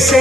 तेरे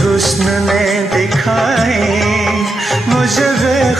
हुस्न ने दिखाए मुझे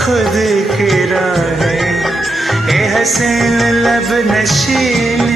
खुद की राहें। हसीन लब नशीली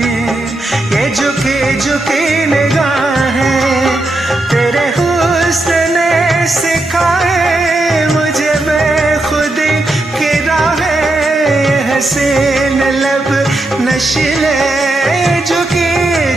नशीले झुके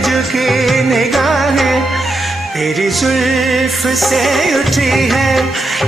झुके निगाहें। तेरी जुल्फ से उठी है,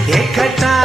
ये घटा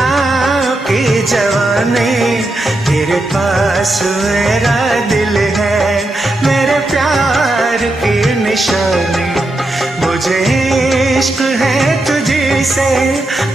की जवानी। तेरे पास मेरा दिल है, मेरे प्यार की निशानी। मुझे इश्क है तुझे से,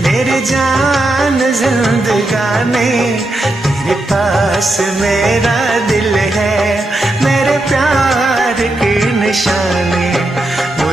मेरी जान जिंदगानी। तेरे पास मेरा दिल है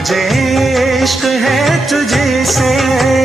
मुझे इश्क है तुझे से